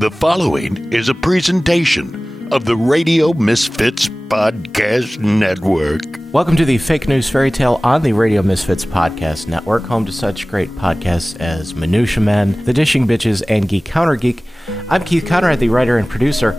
The following is a presentation of the Radio Misfits Podcast Network. Welcome to the Fake News Fairy Tale on the Radio Misfits Podcast Network, home to such great podcasts as Minutia Men, The Dishing Bitches, and Geek Counter Geek. I'm Keith Conrad, the writer and producer.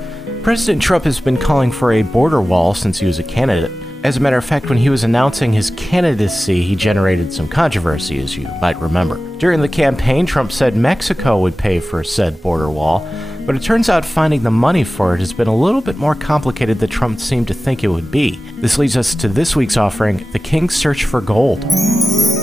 President Trump has been calling for a border wall since he was a candidate. As a matter of fact, when he was announcing his candidacy, he generated some controversy, as you might remember. During the campaign, Trump said Mexico would pay for said border wall, but it turns out finding the money for it has been a little bit more complicated than Trump seemed to think it would be. This leads us to this week's offering The King's Search for Gold.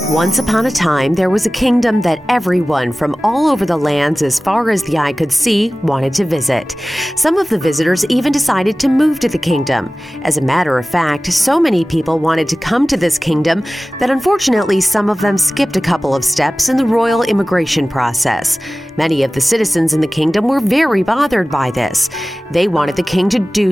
Once upon a time, there was a kingdom that everyone from all over the lands as far as the eye could see wanted to visit. Some of the visitors even decided to move to the kingdom. As a matter of fact, so many people wanted to come to this kingdom that unfortunately some of them skipped a couple of steps in the royal immigration process. Many of the citizens in the kingdom were very bothered by this. They wanted the king to do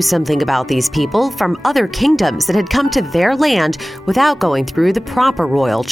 something about these people from other kingdoms that had come to their land without going through the proper royal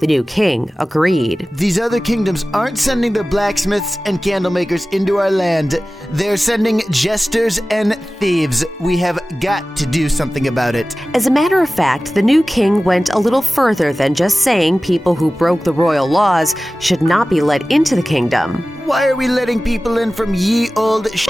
The new king agreed. These other kingdoms aren't sending their blacksmiths and candle makers into our land. They're sending jesters and thieves. We have got to do something about it. As a matter of fact, the new king went a little further than just saying people who broke the royal laws should not be let into the kingdom. Why are we letting people in from ye old sh-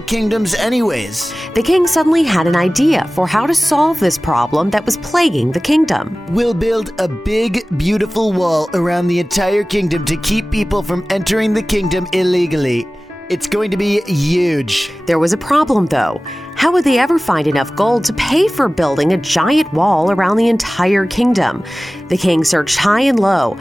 kingdoms, anyways? The king suddenly had an idea for how to solve this problem that was plaguing the kingdom. We'll build a big, beautiful wall around the entire kingdom to keep people from entering the kingdom illegally. It's going to be huge. There was a problem, though. How would they ever find enough gold to pay for building a giant wall around the entire kingdom? The king searched high and low.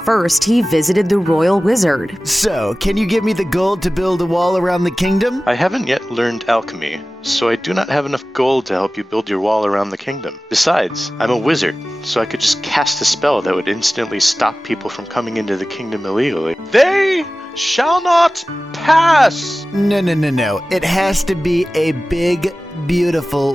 First, he visited the royal wizard. So, can you give me the gold to build a wall around the kingdom? I haven't yet learned alchemy, so I do not have enough gold to help you build your wall around the kingdom. Besides, I'm a wizard, so I could just cast a spell that would instantly stop people from coming into the kingdom illegally. They shall not pass! No, no, no, no. It has to be a big, beautiful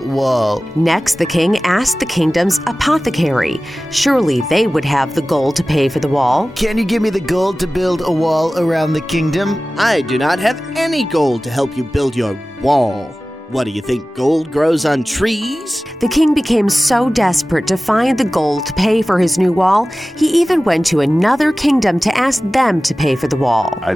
wall. Next, the king asked the kingdom's apothecary. Surely they would have the gold to pay for the wall. Can you give me the gold to build a wall around the kingdom? I do not have any gold to help you build your wall. What do you think gold grows on trees? The king became so desperate to find the gold to pay for his new wall, he even went to another kingdom to ask them to pay for the wall. I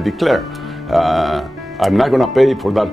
declare, uh, I'm not going to pay for that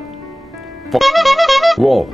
f- wall.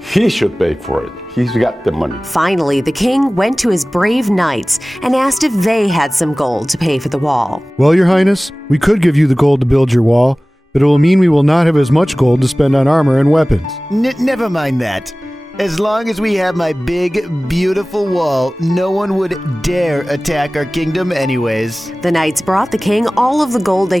He should pay for it. He's got the money. Finally, the king went to his brave knights and asked if they had some gold to pay for the wall. Well, Your Highness, we could give you the gold to build your wall, but it will mean we will not have as much gold to spend on armor and weapons. N- never mind that. As long as we have my big, beautiful wall, no one would dare attack our kingdom, anyways. The knights brought the king all of the gold they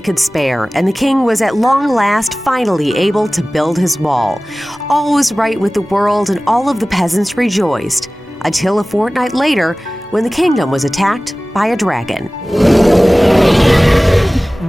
could spare, and the king was at long last finally able to build his wall. All was right with the world, and all of the peasants rejoiced. Until a fortnight later, when the kingdom was attacked by a dragon.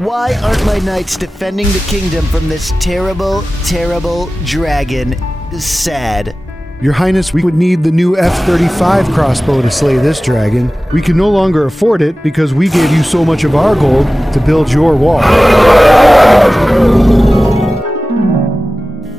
Why aren't my knights defending the kingdom from this terrible, terrible dragon? Sad. Your Highness, we would need the new F 35 crossbow to slay this dragon. We can no longer afford it because we gave you so much of our gold to build your wall.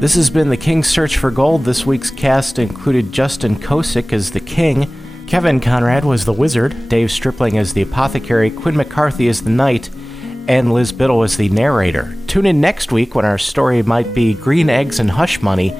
This has been The King's Search for Gold. This week's cast included Justin Kosick as the king, Kevin Conrad was the wizard, Dave Stripling as the apothecary, Quinn McCarthy as the knight, and Liz Biddle as the narrator. Tune in next week when our story might be Green Eggs and Hush Money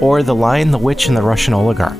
or The Lion, the Witch, and the Russian Oligarch.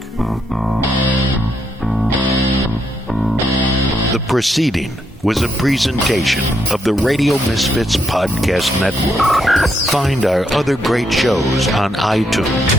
The proceeding was a presentation of the Radio Misfits Podcast Network. Find our other great shows on iTunes,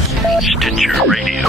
Stitcher Radio,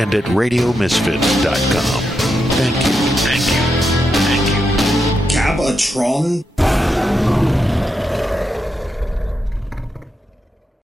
and at RadioMisfits.com. Thank you. Thank you. Thank you. Gabatron